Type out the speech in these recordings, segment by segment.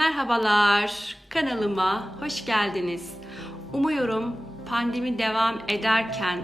Merhabalar, kanalıma hoş geldiniz. Umuyorum pandemi devam ederken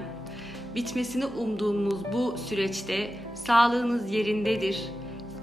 bitmesini umduğumuz bu süreçte sağlığınız yerindedir.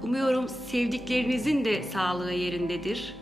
Umuyorum sevdiklerinizin de sağlığı yerindedir.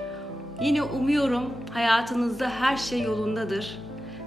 Yine umuyorum hayatınızda her şey yolundadır.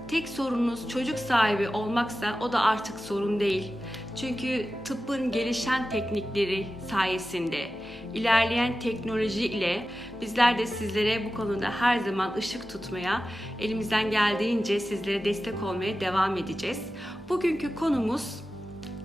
Tek sorununuz çocuk sahibi olmaksa o da artık sorun değil. Çünkü tıbbın gelişen teknikleri sayesinde, ilerleyen teknoloji ile bizler de sizlere bu konuda her zaman ışık tutmaya, elimizden geldiğince sizlere destek olmaya devam edeceğiz. Bugünkü konumuz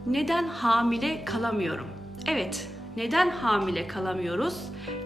neden hamile kalamıyorum? Evet, neden hamile kalamıyoruz?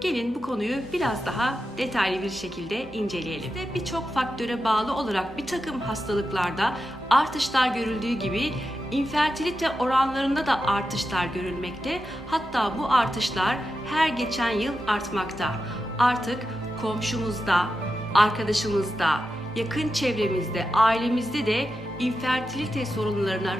Gelin bu konuyu biraz daha detaylı bir şekilde inceleyelim. De birçok faktöre bağlı olarak bir takım hastalıklarda artışlar görüldüğü gibi infertilite oranlarında da artışlar görülmekte. Hatta bu artışlar her geçen yıl artmakta. Artık komşumuzda, arkadaşımızda, yakın çevremizde, ailemizde de infertilite sorunlarına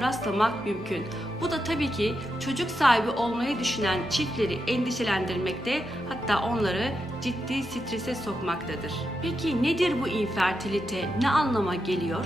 rastlamak mümkün. Bu da tabii ki çocuk sahibi olmayı düşünen çiftleri endişelendirmekte hatta onları ciddi strese sokmaktadır. Peki nedir bu infertilite? Ne anlama geliyor?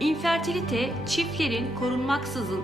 İnfertilite çiftlerin korunmaksızın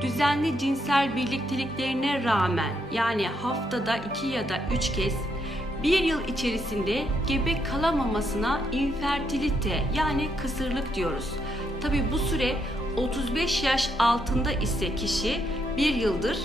düzenli cinsel birlikteliklerine rağmen yani haftada 2 ya da 3 kez bir yıl içerisinde gebe kalamamasına infertilite yani kısırlık diyoruz. Tabi bu süre 35 yaş altında ise kişi bir yıldır,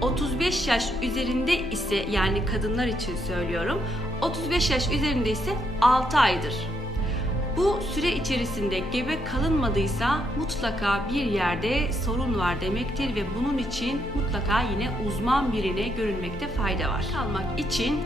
35 yaş üzerinde ise yani kadınlar için söylüyorum 35 yaş üzerinde ise 6 aydır. Bu süre içerisinde gebe kalınmadıysa mutlaka bir yerde sorun var demektir ve bunun için mutlaka yine uzman birine görünmekte fayda var. Kalmak için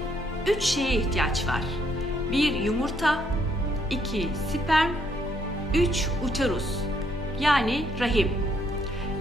3 şeye ihtiyaç var. 1 yumurta, 2 sperm, 3 uterus yani rahim.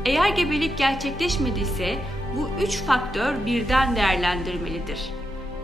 Eğer gebelik gerçekleşmediyse bu üç faktör birden değerlendirmelidir.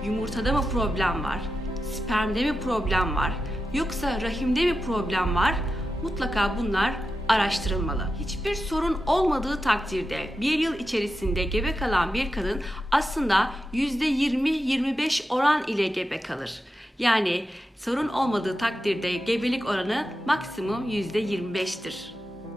Yumurtada mı problem var? Spermde mi problem var? Yoksa rahimde mi problem var? Mutlaka bunlar araştırılmalı. Hiçbir sorun olmadığı takdirde bir yıl içerisinde gebe kalan bir kadın aslında %20-25 oran ile gebe kalır. Yani sorun olmadığı takdirde gebelik oranı maksimum %25'tir.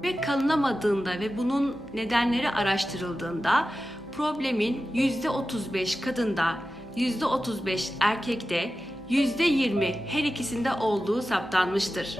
Ve kalınamadığında ve bunun nedenleri araştırıldığında problemin %35 kadında, %35 erkekte, %20 her ikisinde olduğu saptanmıştır.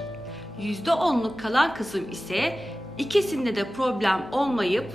%10'luk kalan kısım ise ikisinde de problem olmayıp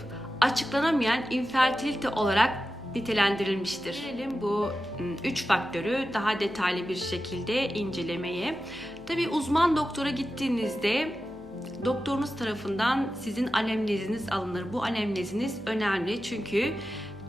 açıklanamayan infertilite olarak nitelendirilmiştir. Gelelim bu üç faktörü daha detaylı bir şekilde incelemeye. Tabi uzman doktora gittiğinizde doktorunuz tarafından sizin anemneziniz alınır. Bu anemneziniz önemli çünkü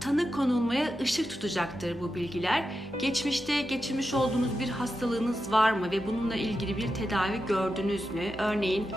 tanı konulmaya ışık tutacaktır bu bilgiler. Geçmişte geçirmiş olduğunuz bir hastalığınız var mı ve bununla ilgili bir tedavi gördünüz mü? Örneğin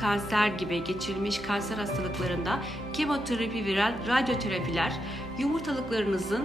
kanser gibi geçirilmiş kanser hastalıklarında kemoterapi ve radyoterapiler yumurtalıklarınızın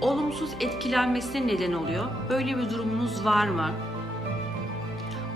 olumsuz etkilenmesine neden oluyor. Böyle bir durumunuz var mı?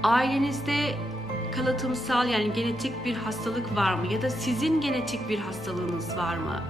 Ailenizde kalıtımsal yani genetik bir hastalık var mı? Ya da sizin genetik bir hastalığınız var mı?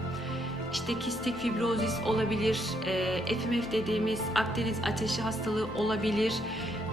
İşte kistik fibrozis olabilir, e, FMF dediğimiz Akdeniz ateşi hastalığı olabilir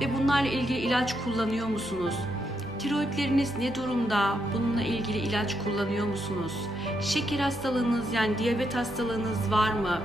ve bunlarla ilgili ilaç kullanıyor musunuz? Tiroidleriniz ne durumda? Bununla ilgili ilaç kullanıyor musunuz? Şeker hastalığınız yani diyabet hastalığınız var mı?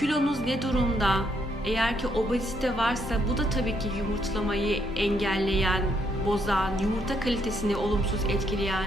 Kilonuz ne durumda? Eğer ki obezite varsa bu da tabii ki yumurtlamayı engelleyen, bozan, yumurta kalitesini olumsuz etkileyen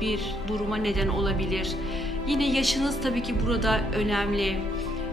bir duruma neden olabilir. Yine yaşınız tabii ki burada önemli.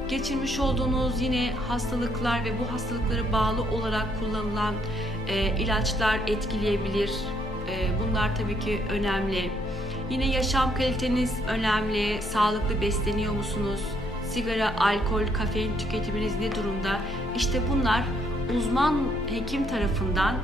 Geçirmiş olduğunuz yine hastalıklar ve bu hastalıklara bağlı olarak kullanılan e, ilaçlar etkileyebilir. E, bunlar tabii ki önemli. Yine yaşam kaliteniz önemli. Sağlıklı besleniyor musunuz? Sigara, alkol, kafein tüketiminiz ne durumda? İşte bunlar uzman hekim tarafından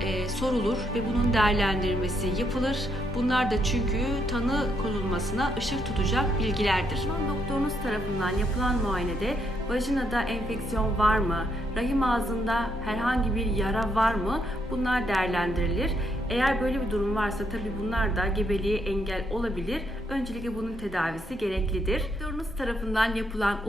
e, sorulur ve bunun değerlendirilmesi yapılır. Bunlar da çünkü tanı konulmasına ışık tutacak bilgilerdir. Doktorunuz tarafından yapılan muayenede vajinada enfeksiyon var mı, rahim ağzında herhangi bir yara var mı bunlar değerlendirilir. Eğer böyle bir durum varsa tabi bunlar da gebeliğe engel olabilir. Öncelikle bunun tedavisi gereklidir. Doktorunuz tarafından yapılan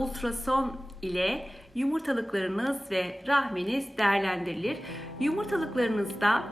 ultrason ile yumurtalıklarınız ve rahminiz değerlendirilir. Yumurtalıklarınızda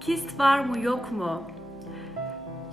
kist var mı yok mu?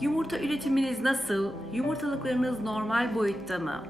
Yumurta üretiminiz nasıl? Yumurtalıklarınız normal boyutta mı?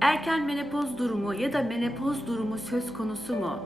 Erken menopoz durumu ya da menopoz durumu söz konusu mu?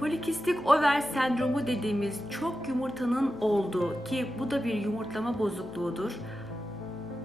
Polikistik over sendromu dediğimiz çok yumurtanın olduğu ki bu da bir yumurtlama bozukluğudur.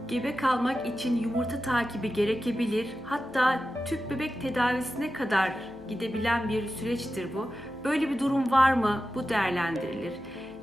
Gebe kalmak için yumurta takibi gerekebilir. Hatta tüp bebek tedavisine kadar gidebilen bir süreçtir bu. Böyle bir durum var mı? Bu değerlendirilir.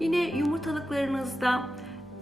Yine yumurtalıklarınızda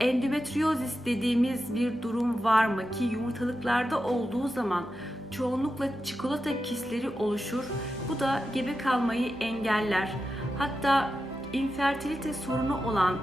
endometriozis dediğimiz bir durum var mı ki yumurtalıklarda olduğu zaman çoğunlukla çikolata kistleri oluşur. Bu da gebe kalmayı engeller. Hatta infertilite sorunu olan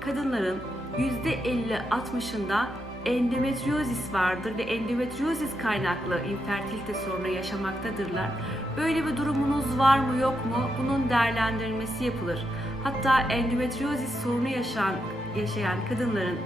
kadınların %50-60'ında endometriozis vardır ve endometriozis kaynaklı infertilite sorunu yaşamaktadırlar. Böyle bir durumunuz var mı yok mu? Bunun değerlendirilmesi yapılır. Hatta endometriozis sorunu yaşayan, yaşayan kadınların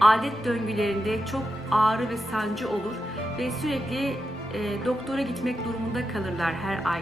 adet döngülerinde çok ağrı ve sancı olur ve sürekli e, doktora gitmek durumunda kalırlar her ay.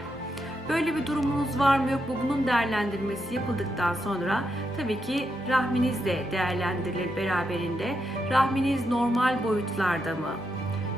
Böyle bir durumunuz var mı yok mu bunun değerlendirmesi yapıldıktan sonra tabii ki rahminiz de değerlendirilir beraberinde. Rahminiz normal boyutlarda mı?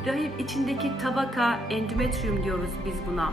Rahim içindeki tabaka endometrium diyoruz biz buna.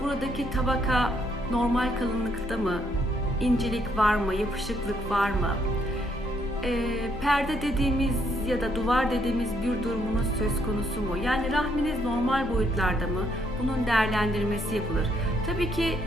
Buradaki tabaka normal kalınlıkta mı? İncelik var mı? Yapışıklık var mı? E, perde dediğimiz ya da duvar dediğimiz bir durumunuz söz konusu mu? Yani rahminiz normal boyutlarda mı? Bunun değerlendirmesi yapılır. Tabii ki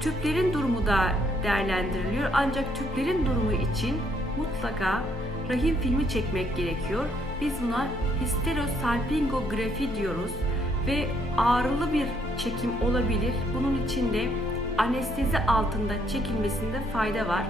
tüplerin durumu da değerlendiriliyor. Ancak tüplerin durumu için mutlaka rahim filmi çekmek gerekiyor. Biz buna histerosalpingografi diyoruz ve ağrılı bir çekim olabilir. Bunun için de anestezi altında çekilmesinde fayda var.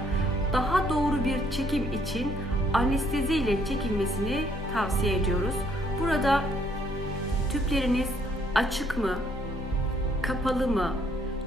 Daha doğru bir çekim için anestezi ile çekilmesini tavsiye ediyoruz. Burada tüpleriniz açık mı, kapalı mı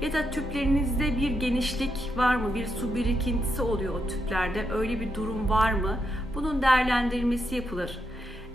ya da tüplerinizde bir genişlik var mı, bir su birikintisi oluyor o tüplerde, öyle bir durum var mı? Bunun değerlendirilmesi yapılır.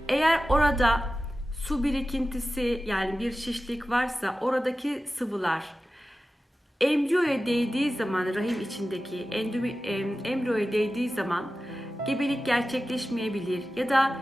Eğer orada su birikintisi yani bir şişlik varsa oradaki sıvılar embriyoya değdiği zaman rahim içindeki embriyoya değdiği zaman gebelik gerçekleşmeyebilir ya da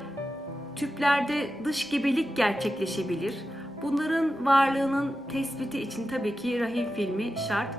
tüplerde dış gebelik gerçekleşebilir. Bunların varlığının tespiti için tabii ki rahim filmi şart.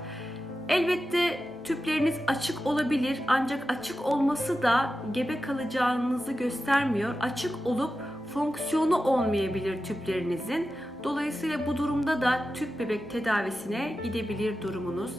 Elbette tüpleriniz açık olabilir ancak açık olması da gebe kalacağınızı göstermiyor. Açık olup fonksiyonu olmayabilir tüplerinizin. Dolayısıyla bu durumda da tüp bebek tedavisine gidebilir durumunuz.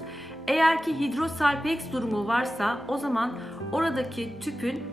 Eğer ki hidrosalpeks durumu varsa o zaman oradaki tüpün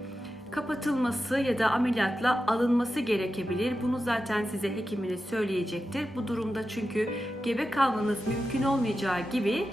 kapatılması ya da ameliyatla alınması gerekebilir. Bunu zaten size hekiminiz söyleyecektir. Bu durumda çünkü gebe kalmanız mümkün olmayacağı gibi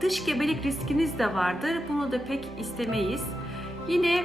dış gebelik riskiniz de vardır. Bunu da pek istemeyiz. Yine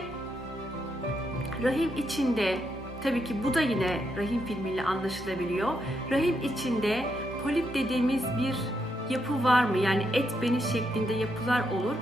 rahim içinde tabii ki bu da yine rahim filmiyle anlaşılabiliyor. Rahim içinde polip dediğimiz bir yapı var mı? Yani et beni şeklinde yapılar olur.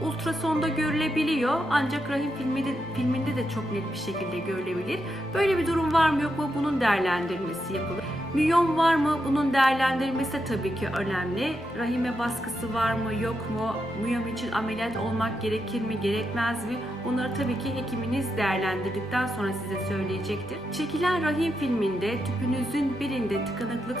Ultrasonda görülebiliyor ancak rahim filminde, filminde de çok net bir şekilde görülebilir. Böyle bir durum var mı yok mu bunun değerlendirilmesi yapılır. Miyom var mı? Bunun değerlendirilmesi tabii ki önemli. Rahime baskısı var mı yok mu? Miyom için ameliyat olmak gerekir mi gerekmez mi? Bunları tabii ki hekiminiz değerlendirdikten sonra size söyleyecektir. Çekilen rahim filminde tüpünüzün birinde tıkanıklık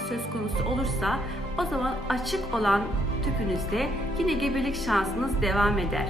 söz konusu olursa o zaman açık olan tüpünüzde yine gebelik şansınız devam eder.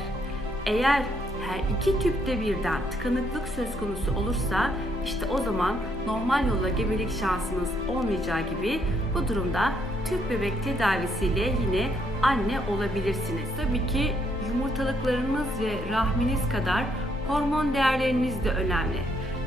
Eğer her iki tüpte birden tıkanıklık söz konusu olursa işte o zaman normal yolla gebelik şansınız olmayacağı gibi bu durumda tüp bebek tedavisiyle yine anne olabilirsiniz. Tabii ki yumurtalıklarınız ve rahminiz kadar hormon değerleriniz de önemli.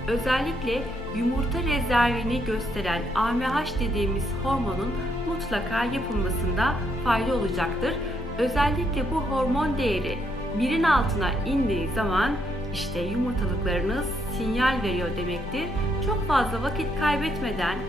Özellikle yumurta rezervini gösteren AMH dediğimiz hormonun mutlaka yapılmasında fayda olacaktır. Özellikle bu hormon değeri birin altına indiği zaman işte yumurtalıklarınız sinyal veriyor demektir. Çok fazla vakit kaybetmeden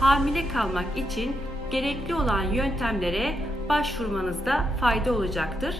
hamile kalmak için gerekli olan yöntemlere başvurmanızda fayda olacaktır.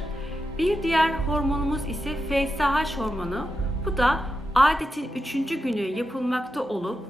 Bir diğer hormonumuz ise FSH hormonu. Bu da adetin 3. günü yapılmakta olup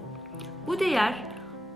bu değer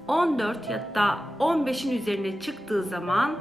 14 ya da 15'in üzerine çıktığı zaman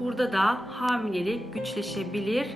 burada da hamilelik güçleşebilir.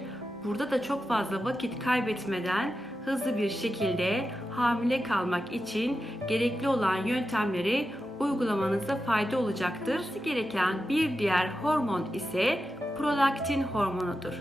Burada da çok fazla vakit kaybetmeden hızlı bir şekilde hamile kalmak için gerekli olan yöntemleri uygulamanızda fayda olacaktır. Gereken bir diğer hormon ise prolaktin hormonudur.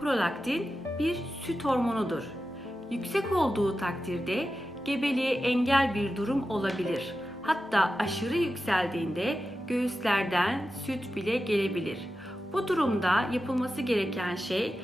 Prolaktin bir süt hormonudur. Yüksek olduğu takdirde gebeliğe engel bir durum olabilir. Hatta aşırı yükseldiğinde göğüslerden süt bile gelebilir. Bu durumda yapılması gereken şey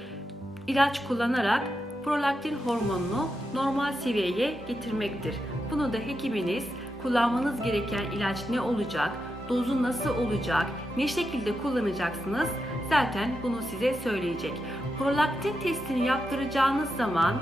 ilaç kullanarak prolaktin hormonunu normal seviyeye getirmektir. Bunu da hekiminiz kullanmanız gereken ilaç ne olacak, dozu nasıl olacak, ne şekilde kullanacaksınız zaten bunu size söyleyecek. Prolaktin testini yaptıracağınız zaman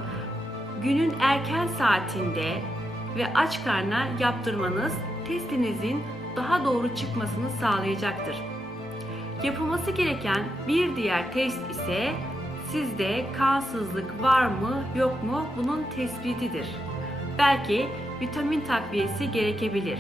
günün erken saatinde ve aç karnına yaptırmanız testinizin daha doğru çıkmasını sağlayacaktır. Yapılması gereken bir diğer test ise sizde kansızlık var mı yok mu bunun tespitidir. Belki vitamin takviyesi gerekebilir.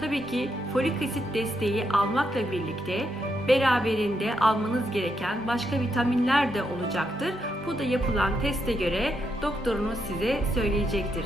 Tabii ki folik asit desteği almakla birlikte beraberinde almanız gereken başka vitaminler de olacaktır. Bu da yapılan teste göre doktorunuz size söyleyecektir.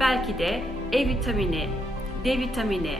Belki de E vitamini, D vitamini,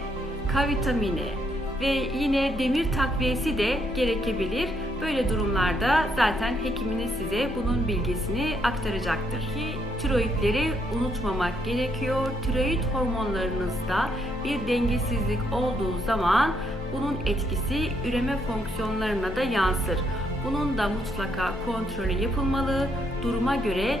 K vitamini ve yine demir takviyesi de gerekebilir. Böyle durumlarda zaten hekiminiz size bunun bilgisini aktaracaktır. Ki tiroidleri unutmamak gerekiyor. Tiroid hormonlarınızda bir dengesizlik olduğu zaman bunun etkisi üreme fonksiyonlarına da yansır. Bunun da mutlaka kontrolü yapılmalı. Duruma göre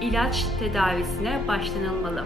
ilaç tedavisine başlanılmalı.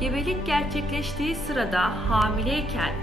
Gebelik gerçekleştiği sırada hamileyken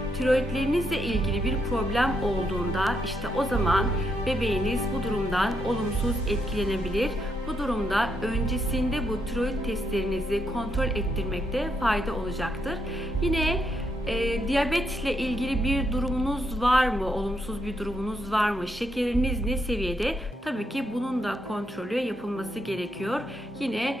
tiroidlerinizle ilgili bir problem olduğunda işte o zaman bebeğiniz bu durumdan olumsuz etkilenebilir. Bu durumda öncesinde bu tiroid testlerinizi kontrol ettirmekte fayda olacaktır. Yine e, diyabetle ilgili bir durumunuz var mı? Olumsuz bir durumunuz var mı? Şekeriniz ne seviyede? Tabii ki bunun da kontrolü yapılması gerekiyor. Yine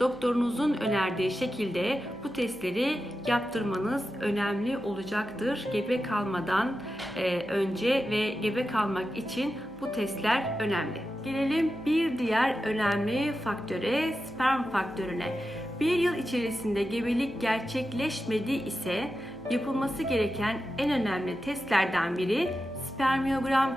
doktorunuzun önerdiği şekilde bu testleri yaptırmanız önemli olacaktır. Gebe kalmadan e, önce ve gebe kalmak için bu testler önemli. Gelelim bir diğer önemli faktöre, sperm faktörüne. Bir yıl içerisinde gebelik gerçekleşmedi ise yapılması gereken en önemli testlerden biri spermiyogram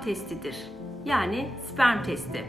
testidir. Yani sperm testi.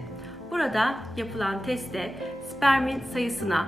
Burada yapılan testte spermin sayısına,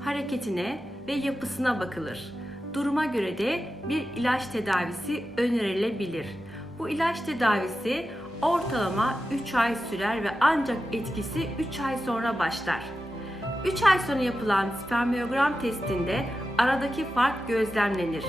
hareketine ve yapısına bakılır. Duruma göre de bir ilaç tedavisi önerilebilir. Bu ilaç tedavisi ortalama 3 ay sürer ve ancak etkisi 3 ay sonra başlar. 3 ay sonra yapılan spermiyogram testinde aradaki fark gözlemlenir.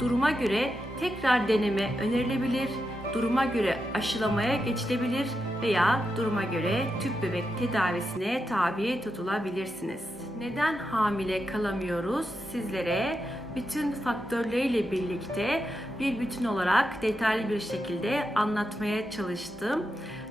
Duruma göre tekrar deneme önerilebilir, duruma göre aşılamaya geçilebilir veya duruma göre tüp bebek tedavisine tabi tutulabilirsiniz. Neden hamile kalamıyoruz? Sizlere bütün faktörleriyle birlikte bir bütün olarak detaylı bir şekilde anlatmaya çalıştım.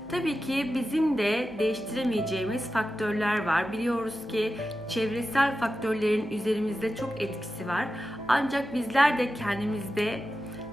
Tabii ki bizim de değiştiremeyeceğimiz faktörler var. Biliyoruz ki çevresel faktörlerin üzerimizde çok etkisi var. Ancak bizler de kendimizde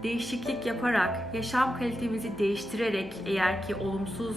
değişiklik yaparak, yaşam kalitemizi değiştirerek eğer ki olumsuz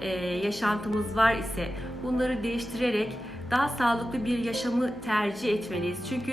e, yaşantımız var ise bunları değiştirerek daha sağlıklı bir yaşamı tercih etmeliyiz. Çünkü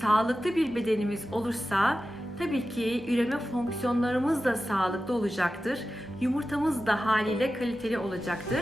sağlıklı bir bedenimiz olursa tabii ki üreme fonksiyonlarımız da sağlıklı olacaktır. Yumurtamız da haliyle kaliteli olacaktır.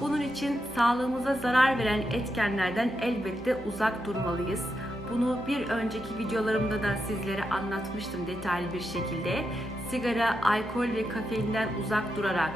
Bunun için sağlığımıza zarar veren etkenlerden elbette uzak durmalıyız. Bunu bir önceki videolarımda da sizlere anlatmıştım detaylı bir şekilde. Sigara, alkol ve kafeinden uzak durarak,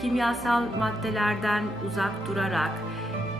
kimyasal maddelerden uzak durarak,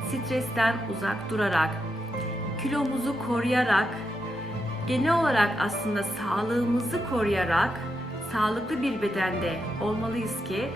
stresten uzak durarak, kilomuzu koruyarak, genel olarak aslında sağlığımızı koruyarak sağlıklı bir bedende olmalıyız ki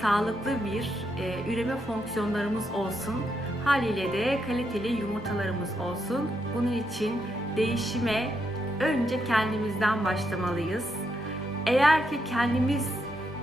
sağlıklı bir e, üreme fonksiyonlarımız olsun. Haliyle de kaliteli yumurtalarımız olsun. Bunun için değişime önce kendimizden başlamalıyız. Eğer ki kendimiz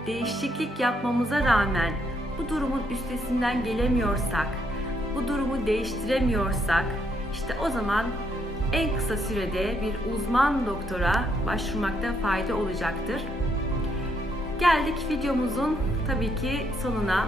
değişiklik yapmamıza rağmen bu durumun üstesinden gelemiyorsak, bu durumu değiştiremiyorsak işte o zaman en kısa sürede bir uzman doktora başvurmakta fayda olacaktır. Geldik videomuzun tabii ki sonuna.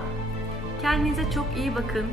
Kendinize çok iyi bakın.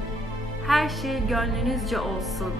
Her şey gönlünüzce olsun.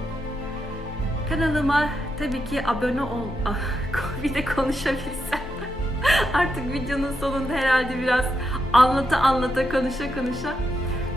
Kanalıma tabii ki abone ol. Ah, bir de konuşabilsem. Artık videonun sonunda herhalde biraz anlata anlata konuşa konuşa.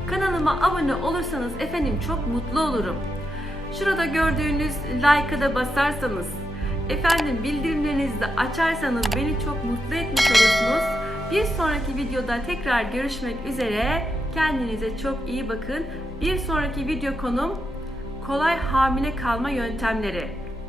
Kanalıma abone olursanız efendim çok mutlu olurum. Şurada gördüğünüz like'a da basarsanız, efendim bildirimlerinizi de açarsanız beni çok mutlu etmiş olursunuz. Bir sonraki videoda tekrar görüşmek üzere. Kendinize çok iyi bakın. Bir sonraki video konum kolay hamile kalma yöntemleri.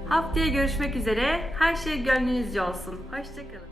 Haftaya görüşmek üzere. Her şey gönlünüzce olsun. Hoşçakalın.